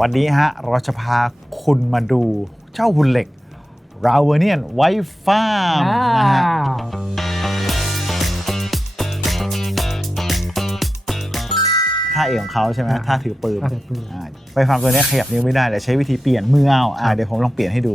วันนี้ฮะเราจะพาคุณมาดูเจ้าหุ่นเหล็กราวเวเนียนไวฟาร์มนะฮะท่าเอกของเขาใช่ไหมอ่าท่าถือปืนอ่าถือปืนอ่าไวฟาร์มตัวนี้ขยับนิ้วไม่ได้แต่ใช้วิธีเปลี่ยนมือเอาอ่าครับเดี๋ยวผมลองเปลี่ยนให้ดู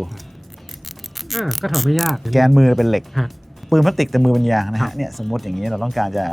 อ่าก็ทำไม่ยาก แกนมือเป็นเหล็กฮะปืนพลาสติกแต่มือเป็นยางนะครัฮะบเนี่ยสมมติอย่างนี้เราต้องการจะ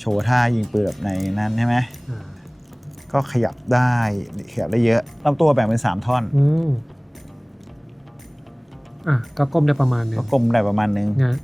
โชว์ท่ายิงปืนแบบในนั้นใช่ไหมอ่า ก็ขยับได้ขยับได้เยอะลำตัวแบ่งเป็น 3 ท่อนอืมอะก็ก้มได้ประมาณหนึงก็กลมได้ประมาณนึง นะ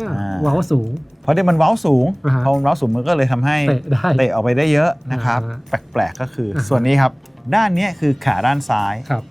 อ่าอ่า เว้าสูง เพราะเดี๋ยวมันเว้าสูงอ่าฮะ พอมันเว้าสูงมันก็เลยทำให้เตะได้ เตะออกไปได้เยอะนะครับ อ่าฮะแปลกๆก็คืออาฮะ ส่วนนี้ครับ ด้านเนี้ยคือขาด้านซ้าย ครับ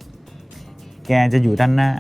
แกนจะอยู่ด้านหน้า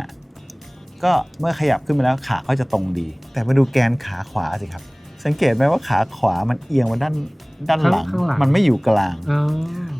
ก็เมื่อขยับขึ้นมาแล้วขาก็จะตรงดี แต่มาดูแกนขาขวาสิครับ สังเกตไหมว่าขาขวามันเอียงมาด้าน ด้านหลังข้างหลัง มันไม่อยู่กลาง อ๋อ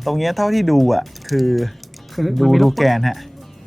ตรงเนี้ยเท่าที่ดูอะคือคือดูมันมีดูลูแกนฮะ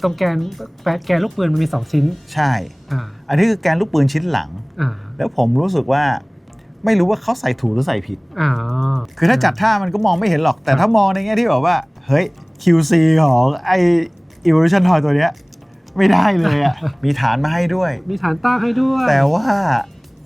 ตรงแกนแปะแกนลูกปืนมันมีสองชิ้น ใช่ อ่า อันนี้คือแกนลูกปืนชิ้นหลัง อ่า แล้วผมรู้สึกว่าไม่รู้ว่าเขาใส่ถูกหรือใส่ผิด อ่า คือถ้าจัดท่ามันก็มองไม่เห็นหรอก แต่ถ้ามองในแง่ที่แบบว่า เฮ้ย QC ของไอ Evolution Toy ตัวเนี้ยไม่ได้เลยอะ มีฐานมาให้ด้วย มีฐานตั้งให้ด้วยแต่ว่า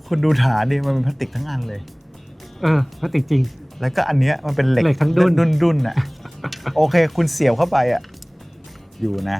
คุณดูฐานดิมันเป็นพลาสติกทั้งอันเลย เออพลาสติกจริง แล้วก็อันเนี้ยมันเป็นเหล็กเหล็กทั้งดุ้น ดุนดุนๆอะ โอเค คุณเสียบเข้าไปอะ อยู่นะ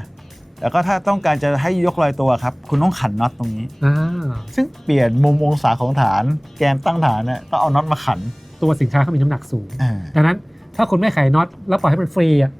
แล้วก็ถ้าต้องการจะให้ยกลอยตัวครับ คุณต้องขันน็อตตรงนี้ อ่าซึ่งเปลี่ยนมุมองศาของฐาน แกนตั้งฐานเนี่ยต้องเอาน็อตมาขันตัวสินค้าเขามีน้ำหนักสูง อ่าดังนั้นถ้าคุณไม่ไขน็อตแล้วปล่อยให้มันฟรีอะ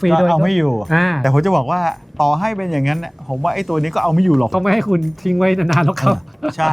ฟรีก็โดยเอาไม่อยู่ อ่าแต่ผมจะบอกว่าต่อให้เป็นอย่างนั้นน่ะผมว่าไอ้ตัวนี้ก็เอาไม่อยู่หรอกต้องไม่ให้คุณทิ้งไว้นานๆแล้วครับใช่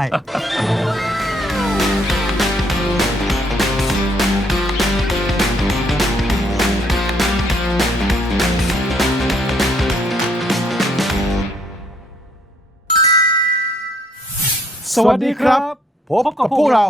สวัสดีครับ พบกับพวกเรา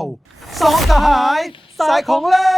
สองสหายสายของเล่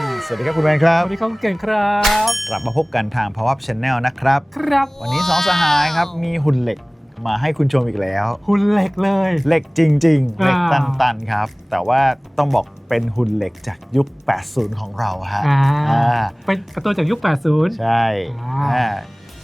น สวัสดีครับคุณแมนครับสวัสดีครับเก่งครับ กลับมาพบกันทาง Power Up Channel นะครับ ครับวันนี้สองสหายครับ มีหุ่นเหล็กมาให้คุณชมอีกแล้ว หุ่นเหล็กเลย เหล็กจริงๆเหล็กอ่าตัน ๆ ครับ แต่ว่าต้องบอกเป็นหุ่นเหล็กจากยุค 80 ของเราฮะอ่าอ่าเป็นการ์ตูนจากยุค 80 ใช่อ่า อ่า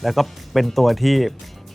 แล้วก็เป็นตัวที่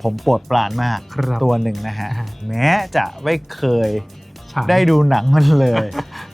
ผมโปรดปรานมากครับตัวหนึ่งนะฮะ อ่า แม้จะไม่เคยฉายได้ดูหนังมันเลย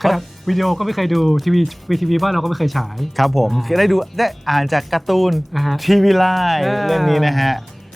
ขนาดวิดีโอก็ไม่เคยดูทีวีวีทีวีบ้านเราก็ไม่เคยฉาย ครับผมอ่าคือได้ดูได้อ่านจากการ์ตูนนะฮะ ทีวีไลน์อ่า เรื่องนี้นะฮะ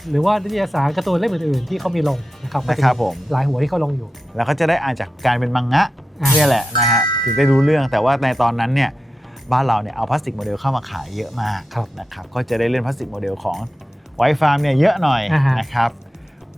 หรือว่านิตยสารการ์ตูนเล่มอื่นๆที่เขามีลงนะครับก็จนะครับผม หลายหัวที่เขาลงอยู่ แล้วก็จะได้อ่านจากการเป็นมังงะอ่า เนี่ยแหละนะฮะถึงได้รู้เรื่องแต่ว่าในตอนนั้นเนี่ยบ้านเราเนี่ยเอาพลาสติกโมเดลเข้ามาขายเยอะมากครับนะครับก็จะได้เล่นพลาสติกโมเดลของ ไวฟาร์มเนี่ยเยอะหน่อยอ่าฮะ นะครับ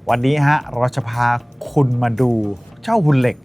วันนี้ฮะเราจะพาคุณมาดูเจ้าหุ่นเหล็ก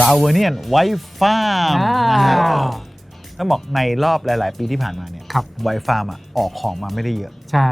ราวเวเนียนไวฟาร์มนะฮะอ่า ต้องบอกในรอบหลาย ๆ ปีที่ผ่านมาเนี่ยครับ ไวฟาร์มอะออกของมาไม่ได้เยอะ ใช่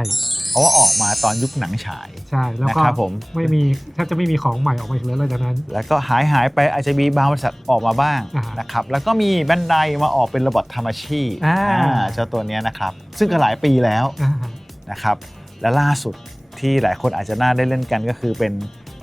เพราะว่าออกมาตอนยุคหนังฉาย ใช่แล้วก็นะครับผม ไม่มีแทบจะไม่มีของใหม่ออกมาอีกแล้วหลังจากนั้น แล้วก็หายหายไปอาจจะมีบางบริษัทออกมาบ้างอ่าฮะนะครับ แล้วก็มีแบนไดมาออกเป็นระบบธรรมชีอ่าเจ้าตัวเนี้ยนะครับ ซึ่งก็หลายปีแล้ว อ่านะครับ และล่าสุดที่หลายคนอาจจะน่าได้เล่นกันก็คือเป็น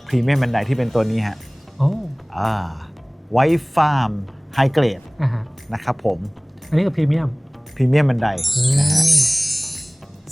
พรีเมียมแบนไดที่เป็นตัวนี้ฮะโอ้อ่าไวฟาร์มไฮเกรดอ่าฮะนะครับผม อันนี้คือพรีเมียมพรีเมียมแบนไดอืมนะฮะ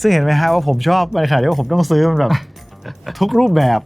ซึ่งเห็นไหมฮะว่าผมชอบมันขนาดที่ว่าผมต้องซื้อมันแบบ ทุกรูปแบบ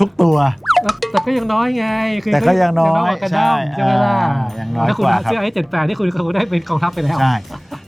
ทุกตัว แล้วแต่ก็ยังน้อยไงคือแต่ก็ยังน้อยกว่ากันดั้มใช่ใช่ไหมล่ะอ่ายังน้อยถ้าคุณกว่าเอาครับเสื้อไอ้เจ็ดแปดที่คุณคงได้เป็นกองทัพไปแล้ว ใช่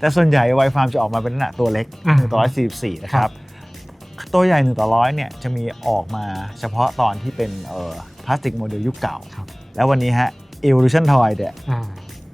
แต่ส่วนใหญ่ไวฟาร์มจะออกมาเป็นลักษณะตัวเล็กอ่า1ต่อ144 นะคครัรับบ ตัวใหญ่1ต่อร้อยเนี่ยจะมีออกมาเฉพาะตอนที่เป็นเอ่อพลาสติกโมเดลยุคเก่า ครับ แล้ววันนี้ฮะ Evolution Toy เนี่ยอ่า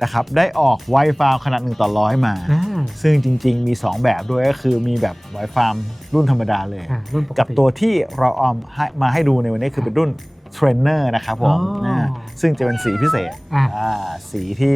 นะครับได้ออกไวฟาร์มขนาด1ต่อร้อยมา อ่าซึ่งจริง ๆ มี 2 แบบด้วยก็คือมีแบบไวฟาร์มรุ่นธรรมดาเลย อ่ารุ่นปกติ กับตัวที่เราเอาให้มาให้ดูในวันนี้คือเป็นรุ่นเทรนเนอร์นะครับผมอ๋อนะซึ่งจะเป็นสีพิเศษอ่า อ่าสีที่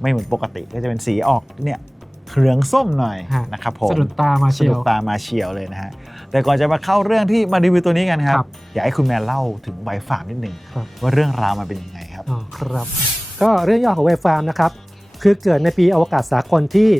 ไม่เหมือนปกติก็จะเป็นสีออกเนี่ยเครืองส้มหน่อยฮะนะครับผม สะดุดตามาสะเชียดุวดตามาเชียวเลยนะฮะ แต่ก่อนจะมาเข้าเรื่องที่มารีวิวตัวนี้กันครับ ครับอยากให้คุณแมนเล่าถึงไวฟาร์มนิดหนึ่งครับ ว่าเรื่องราวมันเป็นยังไงครับ อ๋อครับ ก็เรื่องย่อของเวฟาร์มนะครับ คือเกิดในปีอวกาศสากลที่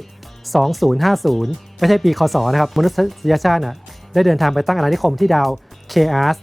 2050 ไม่ใช่ปีคศนะครับ มนุษยชาติน่ะได้เดินทางไปตั้งอาณานิคมที่ดาวเคอาส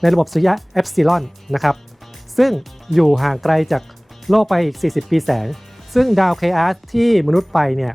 ในระบบสุริยะเอฟซิลอนนะครับ ซึ่งอยู่ห่างไกลจากโลกไปอีก 40 ปีแสง ซึ่งดาวเคอาสที่มนุษย์ไปเนี่ย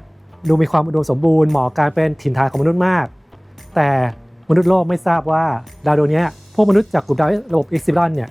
ดูมีความอุดมสมบูรณ์เหมาะกับการเป็นถิ่นฐานของมนุษย์มาก แต่ มนุษย์โลกไม่ทราบว่าดาวดวงนี้พวกมนุษย์จากกลุ่มดาวระบบอิกซิลอนเนี่ย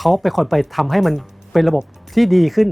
เขาเป็นคนไปทำให้มันเป็นระบบที่ดีขึ้น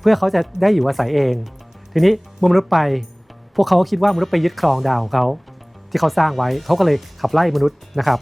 เพื่อเขาจะได้อยู่อาศัยเอง ทีนี้เมื่อมนุษย์ไป พวกเขาก็คิดว่ามนุษย์ไปยึดครองดาวของเขาที่เขาสร้างไว้เขาก็เลยขับไล่มนุษย์นะครับ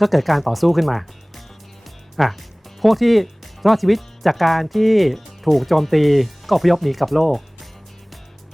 ก็เกิดการต่อสู้ขึ้นมาอะพวกที่รอดชีวิตจากการที่ถูกโจมตีก็อพยพหนีกลับโลก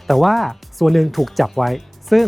แต่ว่าส่วนหนึ่งถูกจับไว้ ซึ่ง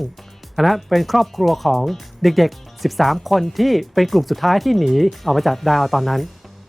อันนั้นเป็นครอบครัวของเด็กๆ 13 คนที่เป็นกลุ่มสุดท้ายที่หนีออกมาจากดาวตอนนั้น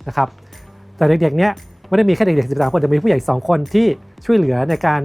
นะครับ แต่เด็กๆเนี้ยไม่ได้มีแค่เด็กๆ 13 คนแต่มีผู้ใหญ่ 2 คนที่ช่วยเหลือในการ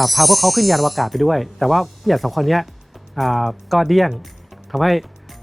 าพาพวกเขาขึ้นยานอวกาศไปด้วย แต่ว่าผู้ใหญ่สองคนเนี้ยอ่าก็เดี้ยงทำให้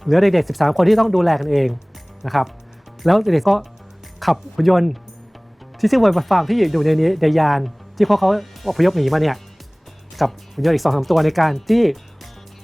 เหลือเด็กๆ 13 คนที่ต้องดูแลกันเองนะครับ แล้วเด็กๆก็ขับหุ่นยนต์ที่ชื่อว่าฟาร์มที่อยู่ในนี้ในยานที่พวกเขาอพยพหนีมาเนี่ยกับหุ่นยนต์อีกสองสามตัวในการที่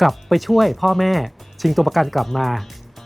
กลับไปช่วยพ่อแม่ ชิงตัวประกันกลับมา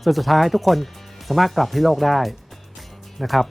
จนสุดท้ายทุกคนสามารถกลับที่โลกได้นะครับ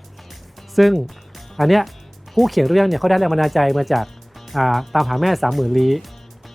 ซึ่งอันเนี้ยผู้เขียนเรื่องเนี่ยเขาได้แรงบันดาลใจมาจากอ่าตามหาแม่สามหมื่นลี้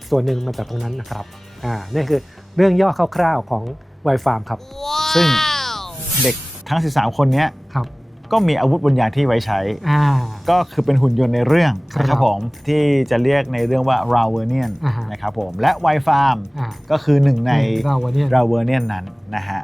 ส่วนหนึ่งมาจากตรงนั้นนะครับอ่านี่คือเรื่องย่อคร่าวๆของไวฟาร์มครับ ซึ่งเด็กทั้ง 13 คนเนี้ยครับ ก็มีอาวุธบนยานที่ไว้ใช้ อ่า ก็คือเป็นหุ่นยนต์ในเรื่องครับนะครับผมที่จะเรียกในเรื่องว่า r a w e r n i a n อ่าฮะ นะครับผมและ Wi Farm อ่าก็คือหนึ่งใน เราวันเนี้ย r a w e r n i a n นั้นนะฮะ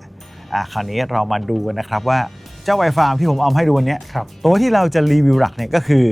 อะคราวนี้เรามาดูกันนะครับว่าเจ้า Wi Farm ที่ผมเอามาให้ดูวันเนี้ยครับ ตัวที่เราจะรีวิวหลักเนี่ยก็คือ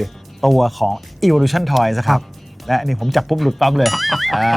ตัวของ Evolution Toys นะคครัรับบและนี่ผมจับปุ๊บหลุดปั๊บเลยอ่า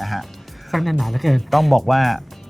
นะฮะ สร้างแน่นหนาเหลือเกิน ต้องบอกว่า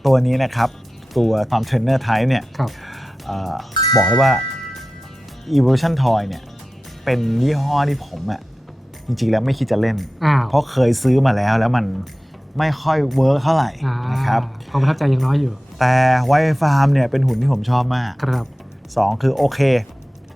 ตัวนี้นะครับ ตัวความเทรนเนอร์ไทป์เนี่ยครับ เออบอกเลยว่า Evolution Toy เนี่ย เป็นยี่ห้อที่ผมอะจริงๆแล้วไม่คิดจะเล่น อ้าวเพราะเคยซื้อมาแล้วแล้วมันไม่ค่อยเวิร์กเท่าไหร่อ่านะครับ ความประทับใจยังน้อยอยู่ แต่ไวฟาร์มเนี่ยเป็นหุ่นที่ผมชอบมาก ครับ2คือโอเค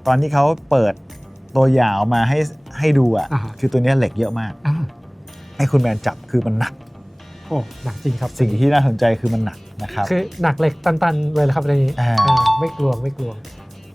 ตอนที่เขาเปิดตัวอย่างออกมาให้ให้ดูอะอ่าคือตัวเนี้ยเหล็กเยอะมาก อ่าให้คุณแมนจับคือมันหนัก โอ้ หนักจริงครับสิ่งที่น่าสนใจคือมันหนักนะครับ คือหนักเหล็กตันๆเลยแหละครับในนี้อ่า อ่าไม่กลัวไม่กลัว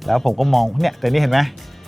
แล้วผมก็มองเนี่ยแต่นี่เห็นไหม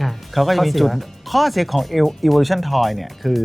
อ่าเขาก็จะมีข้อเสีย จุดข้อเสียของ Ev- Evolution Toy เนี่ยคือ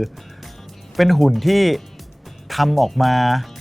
เป็นหุ่นที่ทำออกมา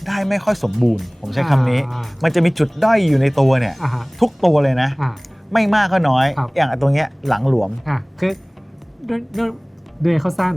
ได้ไม่ค่อยสมบูรณ์ ผมใช้คำนี้ อ่ามันจะมีจุดด้อยอยู่ในตัวเนี่ย อ่าฮะทุกตัวเลยนะ อ่า ไม่มากก็น้อย ครับ อย่างไอ้ตัวเนี้ยหลังหลวม อ่าคือด้วยด้วยเดือยเขาสั้น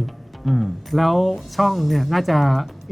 อืมแล้วช่องเนี่ยน่าจะ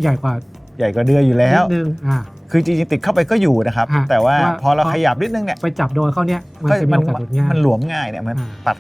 ใหญ่กว่าใหญ่กว่าเดือยอยู่แล้ว นิดนึงอ่า คือจริงๆติดเข้าไปก็อยู่นะครับฮะแต่ว่าว่า พอเราพอขยับนิดนึงเนี่ยไปจับโดนเขาเนี่ยมันก็จะมีมันโอกาสหลุดง่าย มันหลวมง่ายเนี่ยมันอ่าปัด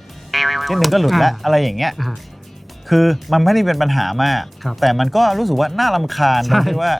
นิดนึงก็หลุดแล้วอ่า อะไรอย่างเงี้ย อ่า คือมันไม่ได้เป็นปัญหามาก ครับแต่มันก็รู้สึกว่าน่ารำคาญใช่ตรงที่ว่า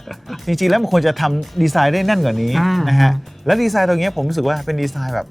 จริงๆ แล้วมันควรจะทำดีไซน์ได้แน่นกว่านี้อ่านนะฮะแล้วดีไซน์ตรงเนี้ยผมรู้สึกว่าเป็นดีไซน์แบบ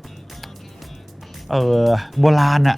เออโบราณอะ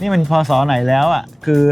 นี่มันพอสอไหนแล้วอะคือ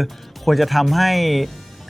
ควรจะทำให้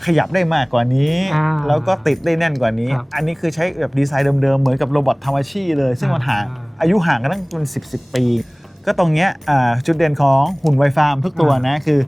ขยับได้มากกว่านี้ อ่าแล้วก็ติดได้แน่นกว่านี้ ครับอันนี้คือใช้แบบดีไซน์เดิมๆ เหมือนกับโรบอททามาชิเลย ซึ่งมันห่างอ่าอายุห่างกันตั้งเป็นสิบสิบปี ก็ตรงเนี้ยอ่าจุดเด่นของหุ่นไวฟาร์มทุกตัวอ่านนะ คือ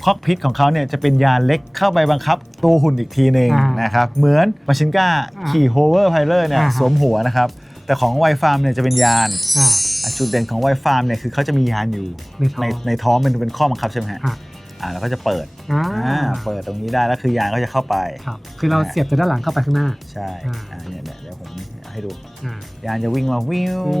คอกพิทของเขาเนี่ยจะเป็นยานเล็กเข้าไปบังคับตัวหุ่นอีกทีหนึ่งอ่านนะครับเหมือนมาชินก้าอ่าขี่โฮเวอร์ไพเลอร์เนี่ยอ่าฮะ สวมหัวนะครับแต่ของไวฟาร์มเนี่ยจะเป็นยาน อ่า อะจุดเด่นของไวฟาร์มเนี่ยคือเขาจะมียานอยู่ในท้อง ในในท้องเป็นเป็นข้อบังคับใช่ไหมฮะอ่า อ่าแล้วก็จะเปิดอ่าอ่าเปิดตรงนี้ได้แล้วคือยานก็จะเข้าไปครับคือเราเสียบจากด้านหลังเข้าไปข้างหน้า ใช่อ่า อ่าเนี่ยเนี่ยเดี๋ยวผมให้ดู อ่า ยานจะวิ่งมาวิววิ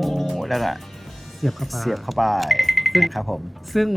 วแล้วก็เสียบเข้าไป เสียบเข้าไปซึ่ง นะครับผม ซึ่ง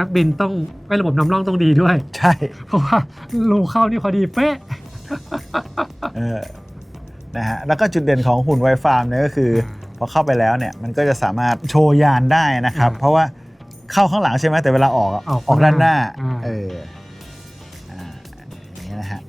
นักบินต้องไอ้ระบบนำร่องต้องดีด้วย ใช่ เพราะว่ารูเข้านี่พอดีเป๊ะ เออนะฮะแล้วก็จุดเด่นของหุ่นไวฟาร์มเนี่ยก็คือ พอเข้าไปแล้วเนี่ยมันก็จะสามารถโชว์ยานได้นะครับ อ่าเพราะว่า เข้าข้างหลังใช่ไหมแต่เวลาออกอะออกออกด้านหน้าอ่า เอออ่าอย่างนี้ยนะฮะ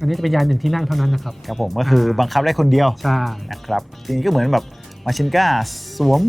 อันนี้จะเป็นยานหนึ่งที่นั่งเท่านั้นนะครับ ครับผมก็คือบังคับได้คนเดียวใช่นะครับจริงๆก็เหมือนแบบมาชินก้าสวม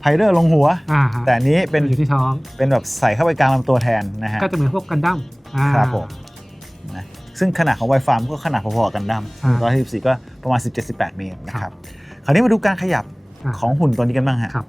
ไพเดอร์ลงหัว อ่าฮะแต่อันนี้เป็นอยู่ที่ท้อง เป็นแบบใส่เข้าไปกลางลำตัวแทนนะฮะ ก็จะเหมือนพวกกันดั้มอ่า ครับผม นะซึ่งขนาดของไวฟาร์มก็ขนาดพอๆกันดั้มอ่าร้อยสิบสี่ก็ประมาณ 17-18 เมตรนะครับ คราวนี้มาดูการขยับอ่าของหุ่นตัวนี้กันบ้างฮะครับ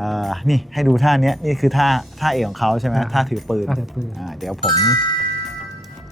เอ่อนี่ให้ดูท่าเนี้ยนี่คือท่าท่าเอกของเขาใช่ไหมอ่า ท่าถือปืนก็ถือปืน อ่าเดี๋ยวผม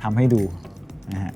ทำให้ดูนะฮะ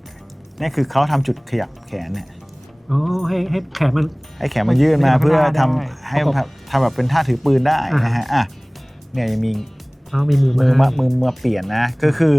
นี่คือเขาทำจุดขยับแขนเนี่ยโอ้ให้ให้แขนมัน ให้แขนมันยื่นมาให้เพื่อทำได้ให้ประกบทำแบบเป็นท่าถือปืนได้อ่านนะฮะอะเนี่ยยังมี เอามีมือมือมาให้มือมาเปลี่ยนนะก็คือ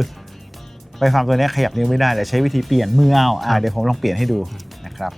ไปฟาร์มตัวเนี้ยขยับนิ้วไม่ได้แต่ใช้วิธีเปลี่ยนมือเอาอ่าครับเดี๋ยวผมลองเปลี่ยนให้ดูนะครับ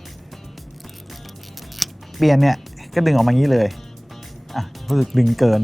เปลี่ยนเนี่ยก็ดึงออกมางี้เลย อะรู้สึกดึงเกิน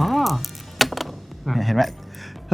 อ๋อ อะเนี่ยเห็นไหม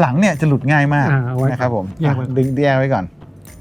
หลังเนี่ยจะหลุดง่ายมากอ่าเอาไว้นะครับผมแยกไว้อะดึงแยกไว้ก่อน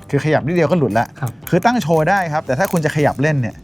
คือขยับนิดเดียวก็หลุดละครับคือตั้งโชว์ได้ครับ แต่ถ้าคุณจะขยับเล่นเนี่ย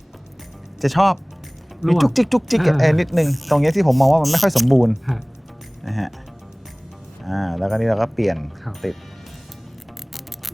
จะชอบมีร่วงจุกจิกจุกจิกอ่า เออนิดนึงตรงเนี้ยที่ผมมองว่ามันไม่ค่อยสมบูรณ์ฮะ นะฮะอ่าแล้วก็นี่เราก็เปลี่ยนครับ ติด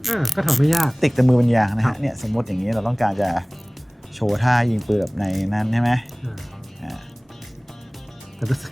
อ่าก็ทำไม่ยาก ติดแต่มือเป็นยางนะครัฮะบ เนี่ยสมมติอย่างนี้เราต้องการจะ โชว์ท่ายิงปืนแบบในนั้นใช่ไหมอ่าอ่าแต่รู้สึก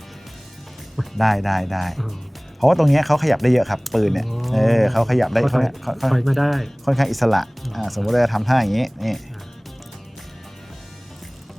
ได้ได้ได้อ๋อเพราะว่าตรงเนี้ยเขาขยับได้เยอะครับ ปืนเนี่ยอ๋อ เออเขาขยับได้เขาค่อนถอยค่อนถอยมาได้ ค่อนข้างอิสระอืมอ่าสมมติเราจะทำท่าอย่างนี้นี่อ่า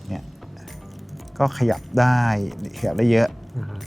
เนี่ยก็ขยับได้ขยับได้เยอะ อ่าฮะ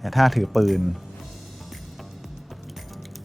แต่ถ้าถือปืน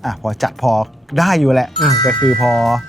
อะพอจัดพอได้อยู่แหละ อ่า ก็คือพอพ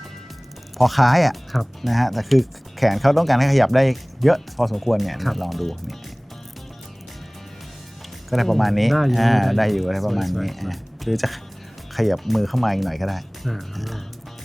อคล้ายอะครับ นะฮะแต่คือแขนเขาต้องการให้ขยับได้เยอะพอสมควรเนี่ยครับลองดูนี่ก็ได้ประมาณนี้ได้อยู่อ่าได้ได้ออยู่ยู่ได้ประมาณนี้สวยๆ อะหรือจะขยับมือเข้ามาอีกหน่อยก็ได้ อ่า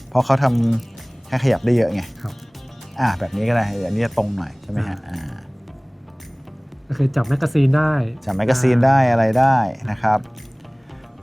เพราะเขาทำให้ขยับได้เยอะไงครับอ่าแบบนี้ก็ได้อันนี้จะตรงหน่อยใช่ไหมฮะอ่า ก็คือจับแมกกาซีนได้ จับแมกกาซีนได้อะไรได้นะครับ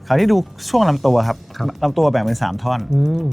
คราวนี้ดูช่วงลำตัวครับครับ ลำตัวแบ่งเป็น 3 ท่อน อืม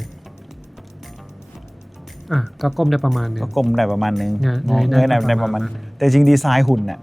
อะก็ก้มได้ประมาณหนึง ก็กลมได้ประมาณนึงเงยงอเงยได้ได้ประมาณประมาณนึงแต่จริงดีไซน์หุ่นเนี่ย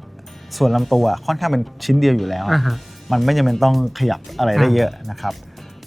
ส่วนลำตัวค่อนข้างเป็นชิ้นเดียวอยู่แล้ว อ่าฮะ มันไม่จำเป็นต้องขยับอะไรได้อ่าเยอะนะครับ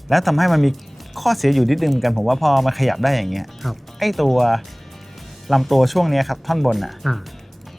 แล้วทำให้มันมีข้อเสียอยู่นิดนึงเหมือนกันผมว่าพอมันขยับได้อย่างเงี้ยครับ ไอ้ตัวลำตัวช่วงเนี้ยครับท่อนบนอะอ่า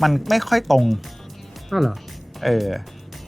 มันไม่ค่อยตรงอ้าวเหรอเออ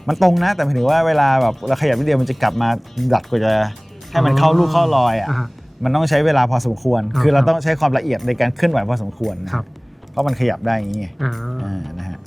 มันตรงนะแต่หมายถึงว่าเวลาแบบเราขยับนิดเดียวมันจะกลับมาดัดกว่าจะให้มันเข้าลูกเข้ารอยอะ อ่าฮะ มันต้องใช้เวลาพอสมควรอ่าคือเราครับต้องใช้ความละเอียดในการเคลื่อนไหวพอสมควรนะครับ เพราะมันขยับได้อย่างงี้อ่าอ่านะฮะ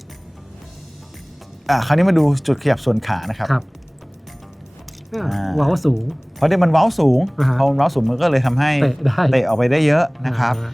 อะคราวนี้มาดูจุดขยับส่วนขานะครับ ครับอ่าอ่าเว้าสูง เพราะที่มันเว้าสูงอ่าฮะ พอมันเว้าสูงมันก็เลยทำให้เตะได้เตะออกไปได้เยอะนะครับอ่า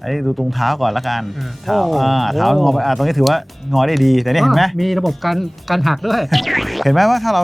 ไอ้ดูตรงเท้าก่อนละกันอ่าเท้าโอ้ อ่าเท้างอไปอ่าตรงนี้ถือว่างอได้ดีแต่นี่เห็นไหมอ่ามีระบบการการหักด้วย เห็นไหมว่าถ้าเรา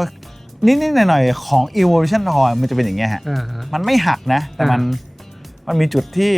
นิดๆหน่อยๆของ evolution toy มันจะเป็นอย่างเงี้ยฮะ อ่าฮะ มันไม่หักนะ แต่มันมันมีจุดที่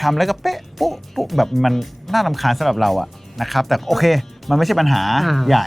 ทำแล้วก็เป๊ะปุ๊ปุ๊แบบมันน่ารำคาญสำหรับเราอะนะครับ แต่โอเค มันไม่ใช่ปัญหาอ่า ใหญ่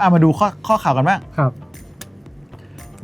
อะมาดูข้อข้อข่าวกันบ้าง ครับ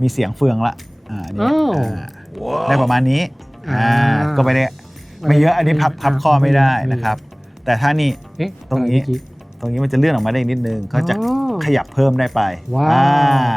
มีเสียงเฟืองละอ่าเนี่ยอ้าวอ่าได้ประมาณนี้อ่าอ่า ก็ไม่ได้ไม่เยอะอันนี้พับพับข้อไม่ได้ไม่นะครับ แต่ถ้านี่เอ๊ะตรงนี้อะไเมื่อกี้ ตรงนี้มันจะเลื่อนออกมาได้อีกนิดนึงเขาจะอ๋อ ขยับเพิ่มได้ไปว้าวอ่า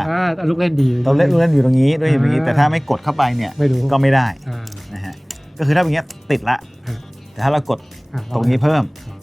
อ่าลูกเล่นดีตรงเล่นเลื่อนอยู่ตรงนี้ด้วยอย่างนี้อ่าแต่ถ้าไม่กดเข้าไปเนี่ยไม่รู้ก็ไม่ได้อ่านะฮะก็คือถ้าอย่างเงี้ยติดละอ่าแต่ถ้าเรากดอ่าตรงนี้เพิ่มครับ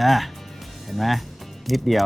อ่าเห็นไหมนิดเดียว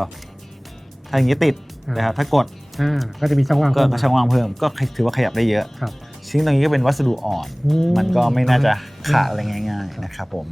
ถ้าอย่างนี้ติดอ่านะครับถ้ากดอ่าก็จะมีช่องว่างก็เพิ่มช่องว่างเพิ่มก็ถือว่าขยับได้เยอะครับชิ้นตรงนี้ก็เป็นวัสดุอ่อนอืมันก็ไม่น่าจะขาดอะไรมง่ายครับๆนะครับผม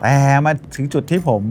แต่มาถึงจุดที่ผม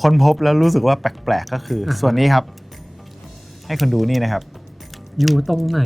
ค้นพบแล้วรู้สึกว่าแปลกๆก็คืออส่วนนี้ครับ ให้คุณดูนี่นะครับ อยู่ตรงไหน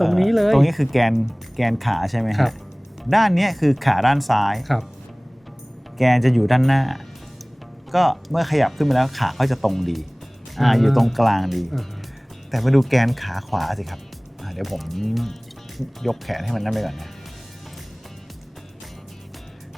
ตรงนี้เลย ตรงนี้คือแกนแกนขาใช่ไหมครัฮะบด้านเนี้ยคือขาด้านซ้ายครับ แกนจะอยู่ด้านหน้า ก็เมื่อขยับขึ้นมาแล้วขาก็จะตรงดี อ่าอ่าอยู่ตรงกลางดีอ่าฮะแต่มาดูแกนขาขวาสิครับอ่าเดี๋ยวผมยกแขนให้มันนั่นไปก่อนนะ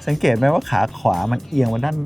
สังเกตไหมว่าขาขวามันเอียงมาด้าน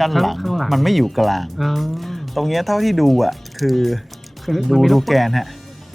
ด้านหลังข้างหลัง มันไม่อยู่กลางอ่าตรงเนี้ยเท่าที่ดูอะคือคือดูมันมีดูลูแกนฮะ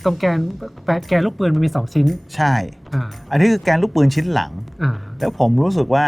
ตรงแกนแปะแกนลูกปืนมันมีสองชิ้น ใช่ อ่า อันนี้คือแกนลูกปืนชิ้นหลัง อ่า แล้วผมรู้สึกว่า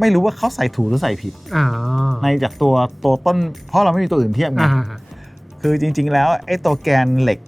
ไม่รู้ว่าเขาใส่ถูกหรือใส่ผิด อ่าในจากตัวตัวต้น เพราะเราไม่มีตัวอื่นเทียบไงอ่า คือจริง ๆ แล้วไอ้ตัวแกนเหล็ก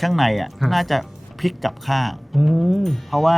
ข้างในอะฮะ น่าจะพลิกกลับข้าง อืมเพราะว่า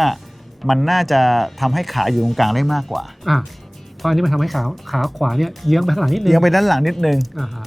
มันน่าจะทำให้ขาอยู่ตรงกลางได้มากกว่า อ่า เพราะอันนี้มันทำให้ขาขาขวาเนี่ยเยื้องไปข้างหลังนิดนึงเอียงไปด้านหลังนิดนึง อ่าฮะ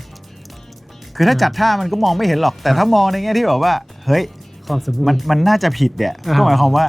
คือถ้าอืมจัดท่ามันก็มองไม่เห็นหรอก แต่ครับถ้ามองในแง่ที่แบบว่า เฮ้ย ความสมบูรมัน ณ์ มันน่าจะผิดเนี่ย อ่า ก็หมายความว่า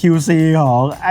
QC ของไอ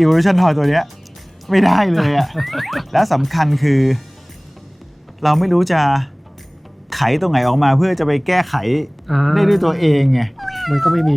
Evolution Toy ตัวเนี้ยไม่ได้เลยอะ แล้วสำคัญคือ เราไม่รู้จะไขตรงไหนออกมาเพื่อจะไปแก้ไขอ่าได้ด้วยตัวเองไง มันก็ไม่มี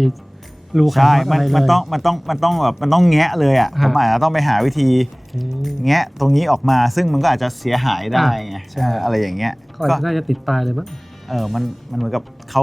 รูขัใช่ น็อตมันอะไรเลย มันต้องมันต้องมันต้องแบบมันต้องแงะเลยอะฮะผมอาจจะต้องไปหาวิธีอืม แงะตรงนี้ออกมาซึ่งมันก็อาจจะเสียหายได้ไงใช่ เอออะไรอย่างเงี้ยเขาอาจก็จะน่าจะติดตายเลยมั้ง เออมันมันเหมือนกับเขา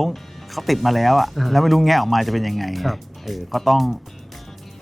เขาติดมาแล้วอะอ่าแล้วไม่รู้แงะออกมาจะเป็นยังไงครับ เออก็ต้อง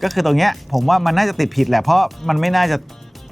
ก็คือตรงเนี้ยผมว่ามันน่าจะติดผิดแหละเพราะมันไม่น่าจะ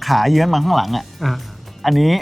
ขาเยื้อนมาข้างหลังอะอ่าอันนี้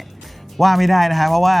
ว่าไม่ได้นะฮะเพราะว่า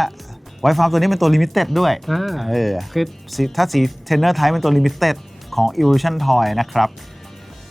ไวฟาร์มตัวนี้เป็นตัวลิมิเต็ดด้วยอ่าเออคือ สีถ้าสีเทนเนอร์ไทป์เป็นตัวลิมิเต็ด ของ Evolution Toy นะครับ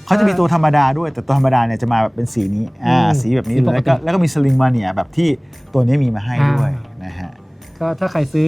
เขาจะมีตัวธรรมดาด้วยแต่ตัวธรรมดาเนี่ยจะมาแบบเป็นสีนี้อ่าอืมสีแบบนี้สีเลปยกติแล้วก็แล้วก็มีสลิงมาเนียแบบที่ตัวนี้มีมาให้ด้วยอ่นะฮะก็ถ้าใครซื้อ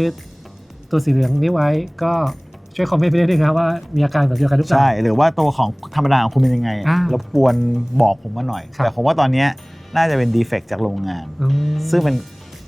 ตัวสีเหลืองนี้ไว้ก็ช่วยคอมเมนต์ไปได้ด้วยนะครับว่ามีอาการแบบเดียวกันหรือเปล่าใช่หรือว่าตัวของธรรมดาของคุณเป็นยังไงอ่ารบกวนบอกผมมาหน่อยครับแต่ผมว่าตอนเนี้ยน่าจะเป็นดีเฟกจากโรงงานอืมซึ่งเป็น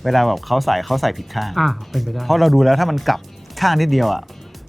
เวลาแบบเขาใส่เขาใส่ผิดข้างอ่าเป็นไปได้เพราะเราดูแล้วถ้ามันกลับข้างนิดเดียวอะ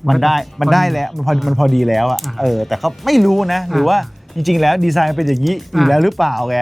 มันได้มันมันได้แล้วมันพออ่ามัมันพอดีแล้วอะอ่าเออแต่เขาไม่รู้นะ หรือว่าจริง ๆ แล้วดีไซน์เป็นอย่างนี้อยู่อ่าแล้วหรือเปล่าไง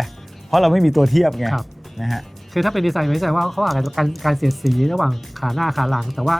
เพราะเราไม่มีตัวเทียบไงครับนะฮะคือถ้าเป็นดีไซน์ไม่ใช่ว่าเขาอาจจะการการเสียดสีระหว่างขาหน้าขาหลัง แต่ว่า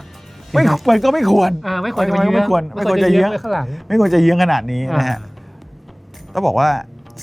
ไม่มันก็ไม่ควรอ่าไม่ควรจะไปเยื้ไม่องควรไม่ควรจะเยื้องไปข้างหลังไม่ควรจะเยื้องขนาดนี้นะฮะอ่าต้องบอกว่า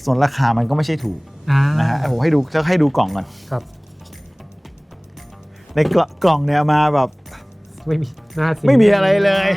ส่วนราคามันก็ไม่ใช่ถูกอ่านะฮะผมให้ดูจะให้ดูกล่องก่อนครับ ในกล่องกล่องเนี่ยมาแบบ ไม่มีหน้าสีไม่มีอะไรเลย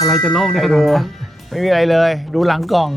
อะไรจะโล่งในขให้นาดูดนั้นไม่มีอะไรเลย ดูหลังกล่อง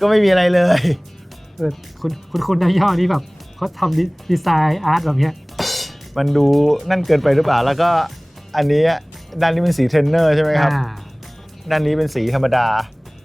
ก็ไม่มีอะไรเลยเออคุณคุณคุณนายย่อนี้แบบเขาทำดีดีไซน์อาร์ตแบบเนี้ยมันดูนั่นเกินไปหรือเปล่า แล้วก็อันนี้ด้านนี้เป็นสีเทรนเนอร์ใช่ไหมครับอ่าด้านนี้เป็นสีธรรมดา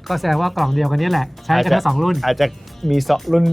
ก็แสดงว่ากล่องเดียวกันนี่แหละ ใช้กันทั้งสองรุ่น อาจจะมีสองรุ่น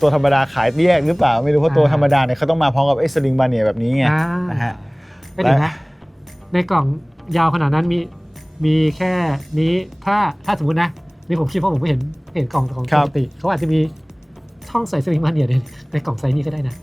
ตัวธรรมดาขายแยกหรือเปล่า ไม่รู้เพราะตัวอ่า ธรรมดาเนี่ยเขาต้องมาพร้อมกับไอ้สลิงบาเนียแบบนี้ไงอ่านะฮะ ไม่ถึงนะ ในกล่องยาวขนาดนั้นมีมีแค่นี้ถ้าถ้าสมมตินะนี่ผมคิดเพราะผมไม่เห็นเห็นกล่องของครัปบกติเขาอาจจะมีช่องใส่สลิงมาเนี่ยในในกล่องไซส์นี้ก็ได้นะ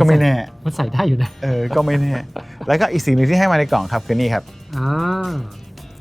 ก็ไม่แน่ มันใส่ได้อยู่นะ เออ ก็ไม่แน่ แล้วก็อีกสิ่งหนึ่งที่ให้มาในกล่องครับคือนี่ครับอ่า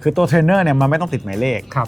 คือตัวเทรนเนอร์เนี่ยมันไม่ต้องติดหมายเลขครับ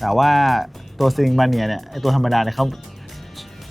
แต่ว่าตัวสลิงบาเนียเนี่ยไอ้ตัวธรรมดาเนี่ยเขา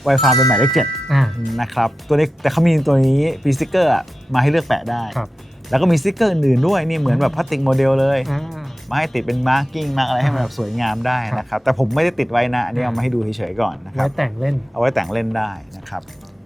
ไวฟาเป็นหมายเลขเจ็ดอ่านะครับ ตัวนี้แต่เขามีตัวนี้ปีสติกเกอร์อะมาให้เลือกแปะได้ครับ แล้วก็มีสติกเกอร์อื่นๆด้วยนี่เหมือนแบบพลาสติกโมเดลเลยอ่า มาให้ติดเป็นมาร์กิ้งมาร์กอะไรให้มันแบบสวยงามได้นะครับแต่ผมไม่ได้ติดไว้นะอันนี้เอามาให้ดูเฉยๆก่อนนะคไว้รับแต่งเล่นเอาไว้แต่งเล่นได้นะครับ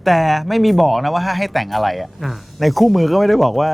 แต่ไม่มีบอกนะว่าให้แต่งอะไรอะอ่าในคู่มือก็ไม่ได้บอกว่า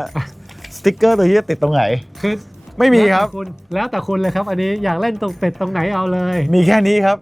สติกเกอร์ตัวนี้จะติดตรงไหน คือไม่มีครับ แล้วแต่คุณแล้วแต่คุณเลยครับ อันนี้อยากเล่นตรงเป็ดตรงไหนเอาเลย มีแค่นี้ครับ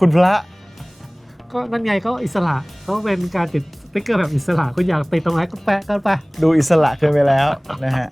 คุณพระ ก็นั่นไงก็อิสระเขาเป็นการติดสติ๊กเกอร์แบบอิสระคุณอยากติดตรงไหนก็แปะกันไปดูอิสระเกินไปแล้ว นะฮะ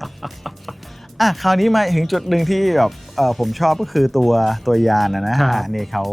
อะคราวนี้มาถึงจุดหนึ่งที่แบบเออผมชอบก็คือตัวตัวยานนะนะครัอะบนี่เขา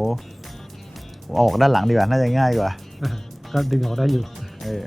เอาออกด้านหลังดีกว่าน่าจะง่ายกว่าอ่าก็ดึงออกได้อยู่ เออ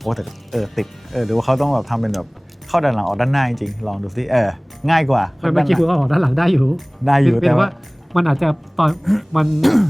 โอ้แต่เออติดเออหรือว่าเขาต้องแบบทำเป็นแบบเข้าด้านหลังออกด้านหน้าจริงๆลองดูสิเออ ง่ายกว่าเมื่อกี้คุณก็ออกด้านหลังได้อยู่ได้อยู่เป็นแต่ว่า ว่ามันอาจจะตอน มัน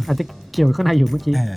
อาจจะ เกี่ยวข้างในอยู่เมื่อกี้เออ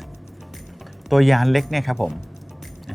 ตัวยานเล็กเนี่ยครับผม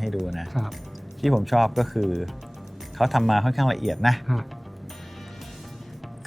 ให้ดูนะ ครับ ที่ผมชอบก็คือ เขาทำมาค่อนข้างละเอียดนะ ฮะ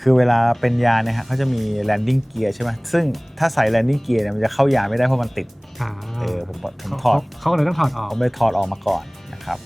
คือเวลาเป็นยานเนี่ยฮะเขาจะมีแลนดิ้งเกียร์ใช่ไหมซึ่งถ้าใส่แลนดิ้งเกียร์เนี่ยมันจะเข้ายานไม่ได้เพราะมันติด อ่าเออผมผมเขาถอด เขาเขาเลยต้องถอดออก ผมเลยถอดออกมาก่อนนะครับ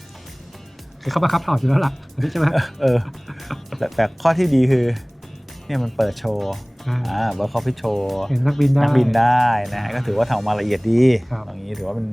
คือเขาบังคับถอดอยู่แล้วล่ะอันนี้ใช่ไหม เออแต่แต่ข้อที่ดีคือ เนี่ยมันเปิดโชว์ อ่าอ่าเบิร์คอฟฟิโชว์เห็นนักบินได้นักบินได้นะฮะก็ถือว่าทำออกมาละเอียดดีครับ อย่างนี้ถือว่าเป็น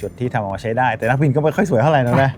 จุดที่ทำออกมาใช้ได้ แต่นักบินก็ไม่ค่อยสวยเท่าไหร่นะนะ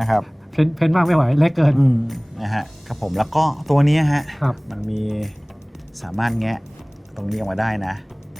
นะครับเพ้นเพ้นมากไม่ไหวเล็กเกิน อืมนะฮะครับผมแล้วก็ตัวนี้ฮะครับ มันมีสามารถแงะตรงนี้ออกมาได้นะ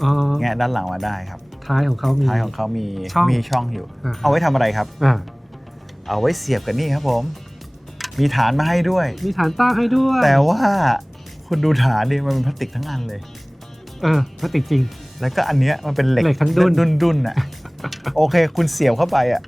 อ๋อแงะด้านหลังมาได้ครับท้ายของเขามี ท้ายของเขามีช่อง มีช่องอยู่ อ่าเอาไว้ทำอะไรครับ อ่าเอาไว้เสียบกันนี่ครับผม มีฐานมาให้ด้วย มีฐานตั้งให้ด้วยแต่ว่า คุณดูฐานดิมันเป็นพลาสติกทั้งอันเลย เออพลาสติกจริง แล้วก็อันเนี้ยมันเป็นเหล็กเหล็กทั้งดุ้น ดุนดุนๆอะ โอเค คุณเสียบเข้าไปอะ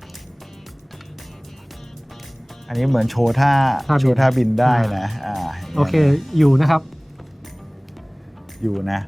อันนี้เหมือนโชว์ท่าท่าบิน โชว์ท่าบินได้นะอ่าย่างงี้ยโอเคอยู่นะครับ อยู่นะ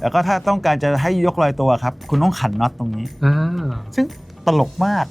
แล้วก็ถ้าต้องการจะให้ยกลอยตัวครับ คุณต้องขันน็อตตรงนี้ อ่า ซึ่งตลกมาก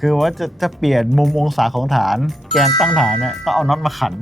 คือว่าจะจะเปลี่ยนมุมองศาของฐาน แกนตั้งฐานเนี่ยต้องเอาน็อตมาขัน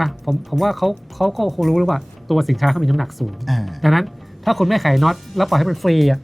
อะผมผมว่าเขาเขาก็คงรู้หรือว่า ตัวสินค้าเขามีน้ำหนักสูง อ่าดังนั้นถ้าคุณไม่ไขน็อตแล้วปล่อยให้มันฟรีอะ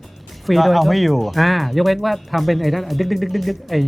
ฟรีก็โดยเอาไม่อยู่ อ่ายกเว้นว่าทำเป็นไอ้นั่นอะดึกดึกดึกดึกดึกไอ้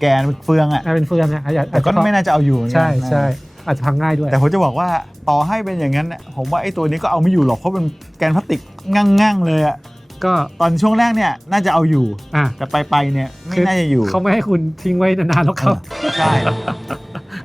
แกนเฟืองอะ อะเป็นเฟืองอะอาจจะแต่ก็ไม่น่าจะเอาอยู่เหมือนกัใช่นใช่อาจจะพังง่ายด้วย แต่ผมจะบอกว่าต่อให้เป็นอย่างนั้นเนี่ยผมว่าไอ้ตัวนี้ก็เอาไม่อยู่หรอกเพราะเป็นแกนพลาสติกงั่งๆเลยอะก็ตอนช่วงแรกเนี่ยน่าจะเอาอยู่ อะ แต่ไปๆเนี่ยไม่น่าจะอยู่เขาไม่ให้คุณทิ้งไว้นานๆแล้วครับเออใช่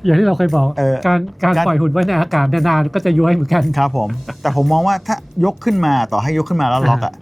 อย่างที่เราเคยบอกเออการการการ ปล่อยหุ่นไว้ในอากาศนานๆก็จะย้วยเหมือนกัน ครับผม แต่ผมมองว่าถ้ายกขึ้นมาต่อให้ยกขึ้นมาแล้วล็อกอะ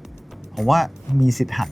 ผมว่ามีสิทธิ์หัก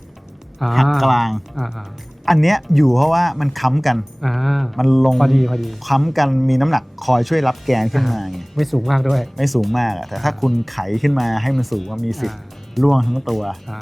อ่าหักกลาง อ่าอ่าอันเนี้ยอยู่เพราะว่ามันค้ำกัน อ่ามันลงพอดีพอดี ค้ำกันมีน้ำหนักคอยช่วยรับแกนขึ้นมาไงไม่สูงมากด้วยไม่สูงมากอะแต่ถ้าคุณไขขึ้นมาให้มันสูงว่ามีสิทธิ์อ่าล่วงทั้งตัว อ่า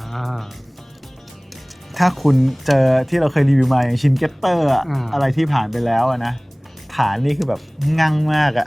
ถ้าคุณเจอที่เราเคยรีวิวมาอย่างชินเกตเตอร์อะอ่า อะไรที่ผ่านไปแล้วอะนะ ฐานนี่คือแบบงั่งมากอะ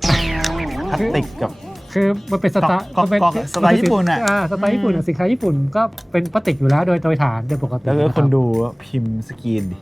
พลาสติกกับ คือมันเป็นสไตล์ก๊อกมันเป็นก๊อกสไตล์ญี่ปุ่นอะอ่าสไตล์ญี่ปุ่นอะสินค้าญี่ปุ่นก็เป็นพลาสติกอยู่แล้วโดยโดยฐานโดยปกติแล้วก็ะรับคนดูพิมพ์สกรีนดิ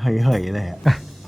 เฮยๆเลยอะ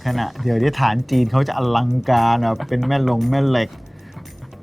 ขณะเดี๋ยวที่ฐานจีนเขาจะอลังการแบบเป็นแม่ลงแม่เหล็ก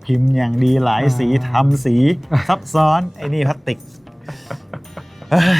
พิมพ์อย่างดีหลายสีทำสีซับซ้อนไอ้นี่พลาสติกเอ้ย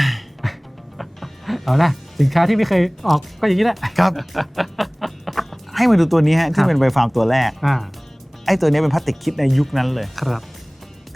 เอาละสินค้าที่ไม่เคยออกก็อย่างนี้แหละครับ ให้มาดูตัวนี้ฮะครัที่บเป็นใบฟาร์มตัวแรกอ่าไอ้ตัวนี้เป็นพลาสติกคิดในยุคนั้นเลย ครับ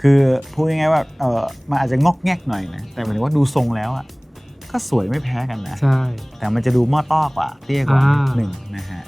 คือพูดง่ายๆว่าเออมันอาจจะงอกแงกหน่อยนะแต่หมายถึงว่าดูทรงแล้วอะก็สวยไม่แพ้กันนะ ใช่ แต่มันจะดูหม้อต้อกว่าเตี้ยกว่าอ่านิดหนึ่งนะฮะ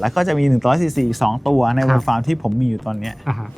แล้วก็จะมี1 4 4อีก2ตัวในคใบรับฟาร์มที่ผมมีอยู่ตอนเนี้ยอ่าฮะ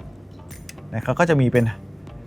นะครับก็จะมีเป็น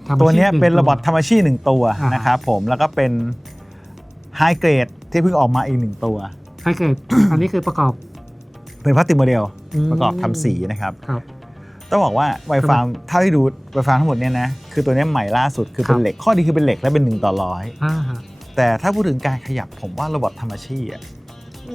ทำตัวเนี้ยอาชีพหงเป็นระบบธรรมชีหนึ่งตัวอ่าฮะนะครับผมแล้วก็เป็นไฮเกรดที่เพิ่งออกมาอีกหนึ่งตัวให้เกิดอันนี้คือประกอบ เป็นพลาสติกโมเดลมประกอบทำสีนะครับครับ ต้องบอกว่าไวฟาร์มเท่าที่ดูไวฟาร์มทั้งหมดเนี่ยนะคือตัวเนี้ยใหม่ล่าสุดคือเป็ครันบเหล็กข้อดีคือเป็นเหล็กและเป็นหนึ่งต่อร้อยอ่าฮะแต่ถ้าพูดถึงการขยับผมว่าระบบธรรมชีอะ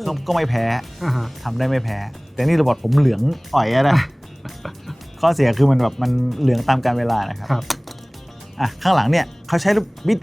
ก็ก็ไม่แพ้อ่าฮะทำได้ไม่แพ้ แต่นี่ระบบผมเหลืองอ่อยอะนะข้อเสียคือมันแบบมันเหลืองตามการเวลานะครับครับอะข้างหลังเนี่ยเขาใช้บิด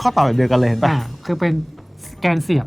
ข้อต่อแบบเดียวกันเลยเห็นปะอ่าคือเป็นแกนเสียบ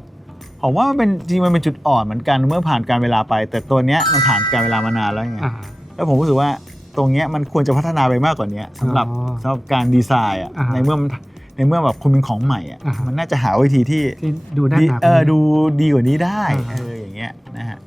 ผมว่ามันเป็นจริงๆมันเป็นจุดอ่อนเหมือนกันเมื่อผ่านการเวลาไป แต่ตัวเนี้ยมันผ่านการเวลามานานแล้วไงอ่า แล้วผมรู้สึกว่าตรงเนี้ยมันควรจะพัฒนาไปมากกว่านี้สำหรับอ๋อสำหรับการดีไซน์อะอ่าฮะในเมื่อมันในเมื่อแบบคุณเป็นของใหม่อะอ่าฮะ มันน่าจะหาวิธีที่ที่ดูน่าดีหนัก เออดูดีกว่านี้ได้อ่าฮะ เอออย่างเงี้ยนะฮะ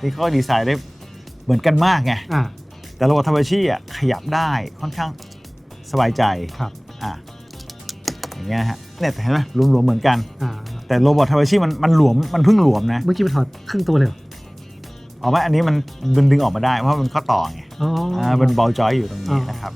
ที่เขาก็ดีไซน์ได้เหมือนกันมากไง อ่า แต่ระบบธรรมชีอะขยับได้ค่อนข้างสบายใจครับ อะอย่างเงี้ยนะฮะเนี่ยแต่เห็นไหมรวมๆเหมือนกัน อ่า แต่โรบอทธรรมชีมันมันหลวมมันเพิ่งหลวมนะ เมื่อกี้มันถอดครึ่งตัวเลยเหรอเอาไหมอันนี้มันดึงดึงออกมาได้เพราะมันข้อต่อไงอ๋ออ่อ่าเป็นบอลจอยอยู่ตรงอ๋อนี้นะครับ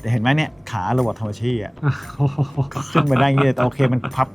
แต่เห็นไหมเนี่ยขาโรบอทธรรมชีอะอ่าโอ้โห ขึ้นมาได้อย่างงี้เลยแต่โอเคมันพับ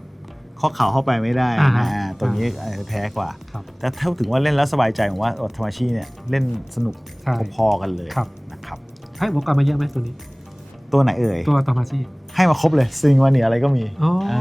ข้อเข่าเข้าไปไม่ได้อ่านะฮะอ่าตรงนี้อาจจะแพ้กว่า ครับ แต่ถ้าถึงว่าเล่นแล้วสบายใจผมว่าโรบอทธรรมชีเนี่ยเล่นสนุกใช่ พอๆกันเลยครับ นะครับให้อุปกรณ์มาเยอะไหมตัวนี้ ตัวไหนเอ่ย ตัวต่อมาชีให้มาครบเลยซิงวันเนี่ยอะไรก็มีอ๋ออา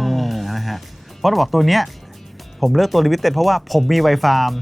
นะฮะ เพราะเราบอกตัวเนี้ยผมเลือกตัวลิมิเต็ดเพราะว่าผมมีไวฟาร์ม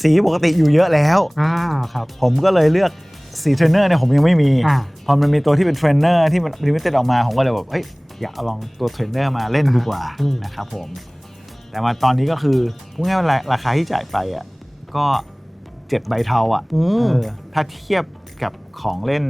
สีปกติอยู่เยอะแล้ว อ่าครับผมก็เลยเลือกสีเทรนเนอร์เนี่ยผมยังไม่มี อ่า พอมันมีตัวที่เป็นเทรนเนอร์ที่มันลิมิเต็ดออกมาผมก็เลยแบบเอ้ยอยากเอาลองตัวเทรนเนอร์มาเล่นดีกว่าอืม นะครับผม แต่มาตอนนี้ก็คือพูดง่ายๆว่าราราคาที่จ่ายไปอะก็เจ็ดใบเทาอะ อืม เออถ้าเทียบกับของเล่น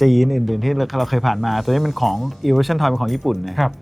จีนอื่นๆที่เราเคยผ่านมา ตัวนี้เป็นของ Evolution Toy เป็นของญี่ปุ่นนะครับ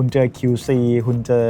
คุณเจอ QC คุณเจอ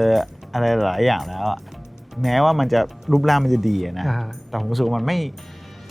อะไรหลายอย่างแล้วอะแม้ว่ามันจะรูปร่างมันจะดีอะนะ อ่าแต่ผมรู้สึกว่ามันไม่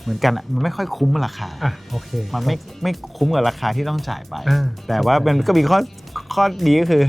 เหมือนกันอะมันไม่ค่อยคุ้มราคา อะโอเคมันไม่ไม่คุ้มกับราคาที่ต้องจ่ายไป อ่าแต่ว่ามันก็มีข้อข้อดีก็คือ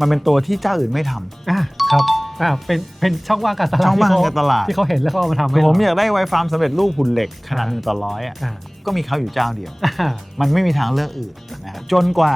มันเป็นตัวที่เจ้าอื่นไม่ทำอ่าครับอ่าเป็นเป็นช่องว่างการตลาดช่องว่างที่เขในตลาดที่เขาเห็นแล้วเขาเอามาทำคืให้อผมเรอยากได้ไวฟาร์มสำเร็จรูปหุ่นเหล็กขนาดอ่าหนึ่งต่อร้อยอะอ่าก็มีเขาอยู่เจ้าเดียว อ่ามันไม่มีทางเลือกอื่นนะครับจนกว่า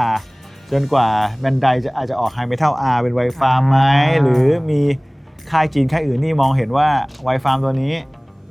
จนกว่าแบนไดจะอาจจะออกไฮเมทัลอาร์เป็นไวฟาร์มไหมอ่าหรือมีค่ายจีนค่ายอื่นที่มองเห็นว่าไวฟาร์มตัวนี้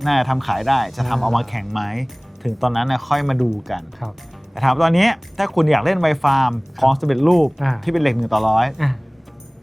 น่าจะทำขายได้จะทำเอามาแข่งไหม ถึงตอนนั้นนะค่อยมาดูกันครับแต่ถามตอนนี้ถ้าคุณอยากเล่นไวฟาร์มของสำเร็จรูปอ่า ที่เป็นเหล็กหนึ่งต่อร้อยอ่า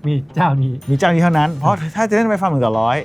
มีเจ้านี้ มีเจ้านี้เท่านั้น เพราะถ้าจะเล่นไวฟาร์มหนึ่งต่อร้อย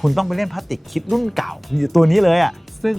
คุณต้องไปเล่นพลาสติกคิดรุ่นเก่าตัวนี้เลยอะซึ่ง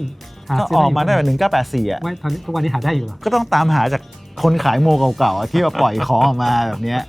หาก็ซื้ออกมาได้ไหแบบหนึ่งเก้าแปดสี่อะ ไม่ตอนนี้ทุกวันนี้หาได้อยู่เหรอก็ต้องตามหาจาก คนขายโมเก่าๆอะที่มาปล่อยของออกมาแบบเนี้ย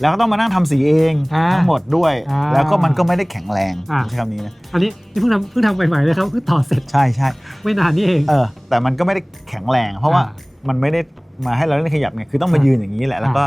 แล้วก็ต้องมานั่งทำสีเองอ่าทั้งหมดด้วย อ่าแล้วก็มันก็ไม่ได้แข็งแรงอ่า ใช้คำนี้นะอันนี้นี่เพิ่งทำเพิ่งทำใหม่ๆเลยครับเพิ่งต่อเสร็จใช่ใช่ไม่นานนี่เอง เออแต่มันก็ไม่ได้แข็งแรง เพราะว่าอ่ามันไม่ได้มาให้เราเล่นขยับไงคือต้องมาอ่ายืยืนอย่างนี้แหละแล้วก็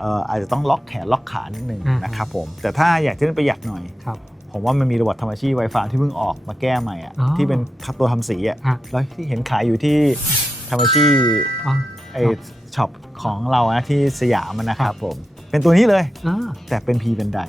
เอ่ออาจจะต้องล็อกแขนล็อกขานิดนึงอ่าน นะครับผมแต่ถ้าอยากจะเล่นประหยัดหน่อย ครับ ผมว่ามันมีระบบธรรมชีไวฟาที่เพิ่งออกมาแก้ใหม่อะอ๋อที่เป็นตัวทำสีอะอะแล้วที่เห็นขายอยู่ที่ธรรมชีอ๋อ ไอ ช็อปของเรานะที่สยามอะนะครับผม เป็นตัวนี้เลย อ่าแต่เป็นพีเป็นได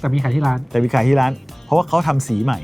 แต่มีขายที่ร้านแต่มีขายที่ร้าน เพราะว่าเขาทำสีใหม่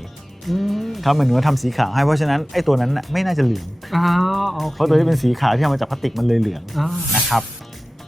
อืมเขาเหมือนว่าทำสีขาวให้เพราะฉะนั้นไอ้ตัวนั้นน่ะไม่น่าจะเหลือง อ้าวโอคเพราะตัวที่เป็นสีขาวที่ทำมาจากพลาสติกมันเลยเหลืองอ่า นะครับ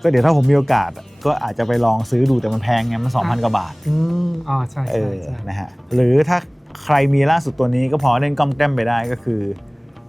ก็เดี๋ยวถ้าผมมีโอกาสก็อาจจะไปลองซื้อดูแต่มันแพงไงมัน2,000กว่าบาท อืมอ๋อใช่เอใช่อ ใช่นะฮะ หรือถ้าใครมีล่าสุดตัวนี้ก็พอเล่นก้อมแก้มไปได้ก็คือ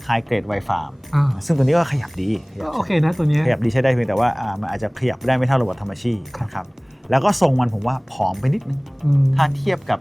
High Grade Wi Fi อ่าซึ่งตัวนี้ก็ขยับดีขยับก็โอเคนะตัวเนี้ย ขยับดีใช้ได้เพียงแต่ว่าอ่ามันอาจจะขยับได้ไม่เท่าระบบธรรมชีครับ นะครับแล้วก็ทรงมันผมว่าผอมไปนิดนึง อืม ถ้าเทียบกับ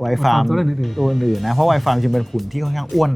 ไวฟา Wi-Fi ร์มตัวอื่นๆ ตัวอื่นๆนะ เพราะไวฟาร์มจริงเป็นหุ่นที่ค่อนข้างอ้วน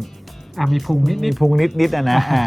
อะมีพุงนิดนิมีดพุงนิดนิดๆนะนะอ่า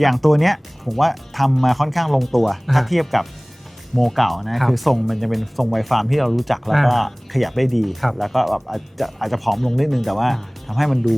อย่างตัวเนี้ยผมว่าทำมาค่อนข้างลงตัว อ่าถ้าเทียบกับโมเก่านะ ครับคือทรงมันจะเป็นทรงไวฟาร์มที่เรารู้จักแล้วก็อ่าขยับได้ดี ครับแล้วก็แบบอาจจะอาจจะผอมลงนิดนึงแต่ว่าอ่า ทำให้มันดู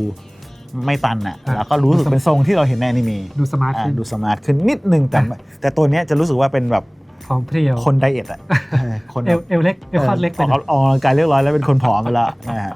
ไม่ตันอะอ่าแล้วก็รู้สึกเป็นทรงที่เราเห็นในอนิเมะดูสมาร์ทอ่าขึ้นดูสมาร์ทขึ้นนิดนึงแต่แต่ตัวเนี้ยจะรู้สึกว่าเป็นแบบพร้อมเพรียวคนไดเอทอะเออคนเอวเอวเล็กเอวคอดเล็กไปออกหน่อยออกกำลังกายเรียบร้อยแล้วเป็นคนผอมไปแล้วนะฮะ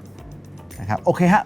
นะครับโอเคฮะ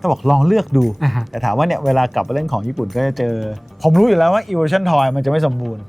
ต้องบอกลองเลือกดูอ่าฮะแต่ถามว่าเนี่ยเวลากลับไปเล่นของญี่ปุ่นก็จะเจอ ผมรู้อยู่แล้วว่า evolution toy มันจะไม่สมบูรณ์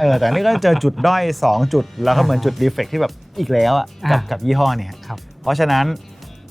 เออแต่นี่ก็เจอจุดด้อย 2 จุด แล้วก็เหมือนจุด defect ที่แบบอีกแล้วอะกับอ่ากักับยี่ห้อเนี่ยครับเพราะฉะนั้น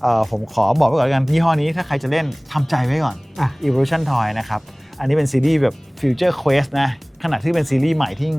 เอ่อผมขอบอกไว้ก่อนแล้วกันยี่ห้อนี้ถ้าใครจะเล่นทำใจไว้ก่อนอะ evolution toy นะครับ อันนี้เป็นซีรีส์แบบ future quest นะขนาดที่เป็นซีรีส์ใหม่ที่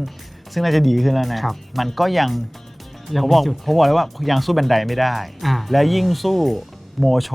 ซึ่งน่าจะดีขึ้นแล้วนะ ครับ มันก็ยังยังผมมีบอกจุดผมบอกเลยว่ายังสู้แบนไดไม่ได้ อ่าและยิ่งสู้โมโช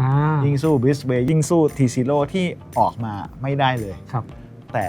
อ่ายิ่งสู้บิสเ a ย์ยิ่งสู้ทีซีโร่ที่ออกมาไม่ได้เลย ครับ แต่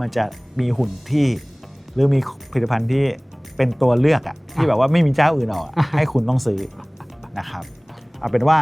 มันจะมีหุ่นที่หรือมีผลิตภัณฑ์ที่เป็นตัวเลือกอะที่แบบว่าไม่มีเจ้าอื่นออกอะให้คุณต้องซื้อนะครับ เอาเป็นว่า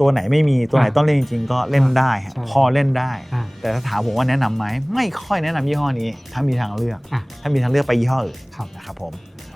ตัวไหนไม่มีตัวไหนอะต้องเล่นจริงๆก็เล่นได้ฮะใช่พอเล่นได้ อ่าแต่ถ้าถามผมว่าแนะนำไหมไม่ค่อยแนะนำยี่ห้อนี้ ถ้ามีทางเลือก อะถ้ามีทางเลือกไปยี่ห้ออื่นครับ นะครับผม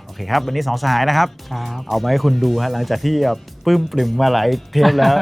โอเคครับวันนี้สองสหายนะครับ ครับเอามาให้คุณดูฮะหลังจากที่แบบปลื้มปริ่มมาหลายเทปแล้ว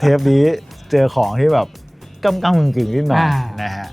เทปนี้เจอของที่แบบกำกำกึ่งกึ่งๆนิดหน่อยอ่านะฮะ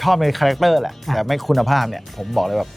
ชอบในคาแรคเตอร์แหละ อะ แต่ไม่คุณภาพเนี่ยผมบอกเลยแบบ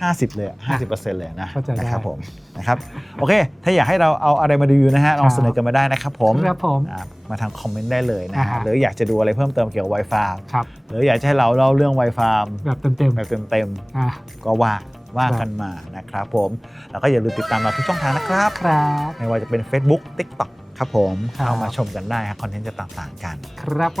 50 เลยอะ50%เลยนะเข้าใจได้ นะครับผมนะครับโอเค ถ้าอยากให้เราเอาอะไรมารีวิวนะฮะลองเสนอกันมาได้นะครับผมครับผม อ่ามาทางคอมเมนต์ได้เลยนะอ่าฮะ ฮะหรืออยากจะดูอะไรเพิ่มเติมเกี่ยวกับ Wi-Fi ครับ หรืออยากจะให้เราเล่าเรื่อง Wi-Fi แบบเต็มแบบเต็มๆอ่าๆก็ว่าว่ากันมานะครับผมแล้วก็อย่าลืมติดตามเราทุกช่องทางนะครับ ครับ ไม่ว่าจะเป็น Facebook TikTok ครับผมครับ เข้ามาชมกันได้ครับคอนเทนต์จะต่างๆกัน ครับผ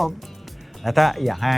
ม และถ้าอยากให้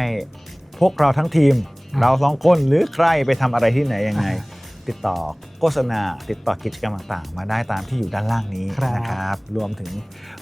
พวกเราทั้งทีมอ่า เราสองคนหรือใครไปทำอะไรที่ไหนยังไงอ่ติดต่อโฆษณา ติดต่อกิจกรรมต่างๆ มาได้ตามที่อยู่ด้านล่างนี้ครับนะครับ รวมถึง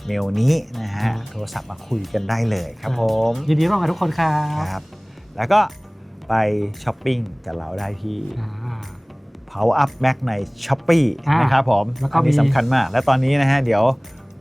เมลนี้นะฮะอ่าโทรศัพท์มาคุยกันได้เลยครับผมยินดีร่วมกับทุกคนครับครับ แล้วก็ไปช้อปปิ้งกับเราได้ที่ อ่า Power Up Mac ใน s h อ p e e อ่านนะครับผมแล้วก็อันนี้มีสำคัญมาก และตอนนี้นะฮะ เดี๋ยว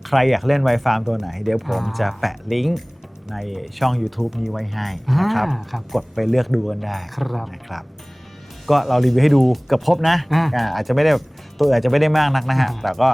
ใครอยากเล่น Wi-Fi ตัวไหน เดี๋ยวผมอ่า จะแปะลิงก์ ในช่อง YouTube นี้ไว้ให้อ่านะครับครับ กดไปเลือกดูกันได้ครับ นะครับ ก็เรารีวิวให้ดูเกับครบนะอ่าอ่าอาจจะไม่ได้ตัวอื่นอาจจะไม่ได้มากนักนะฮะ อ่าแต่ก็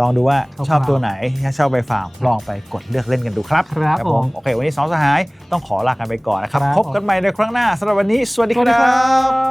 ลองดูว่าคร่าวๆชอบตัวไหนถ้าชอบไวฟาร์มลองไปกดเลือกเล่นกันดูครับครับผมโอเค วันนี้สองสหายต้องขอลากันไปก่อนนะครับ ครับ พบกันใหม่ในครั้งหน้าสำหรับวันนี้ สวัสดีสวัสคดีครัรั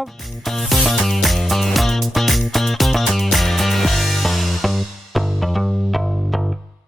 บ บ